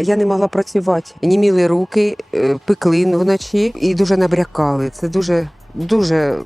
Я не могла працювати. Німіли руки, е, пекли вночі і дуже набрякали. Це дуже, дуже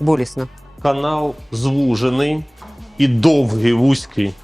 болісно. Канал звужений і довгий, вузький.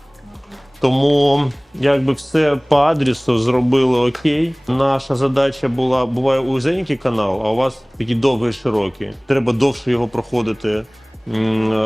Тому якби все по адресу зробили окей. Наша задача була: буває вузенький канал, а у вас такий довгий широкий. Треба довше його проходити,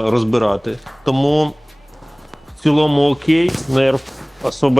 розбирати. Тому в цілому окей, нерв. Це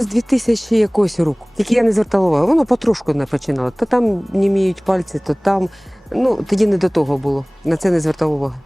з 2000 якогось року. Тільки я не звертала увагу. Воно потрошку не починало. То там німіють пальці, то там. Ну, тоді не до того було. На це не звертав уваги.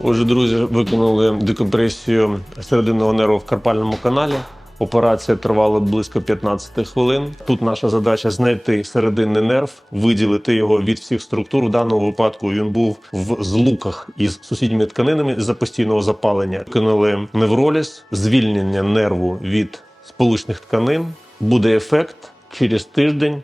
Отже, друзі, виконали декомпресію серединного нерву в карпальному каналі. Операція тривала близько 15 хвилин. Тут наша задача знайти серединний нерв, виділити його від всіх структур. В даному випадку він був в злуках із сусідніми тканинами за постійного запалення. Виконали невроліз, звільнення нерву від сполучних тканин. Буде ефект через тиждень.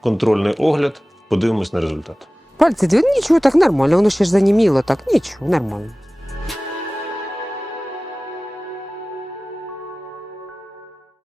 Контрольний огляд. Подивимось на результат. Пальці, нічого, так нормально, воно ще ж заніміло, так нічого, нормально.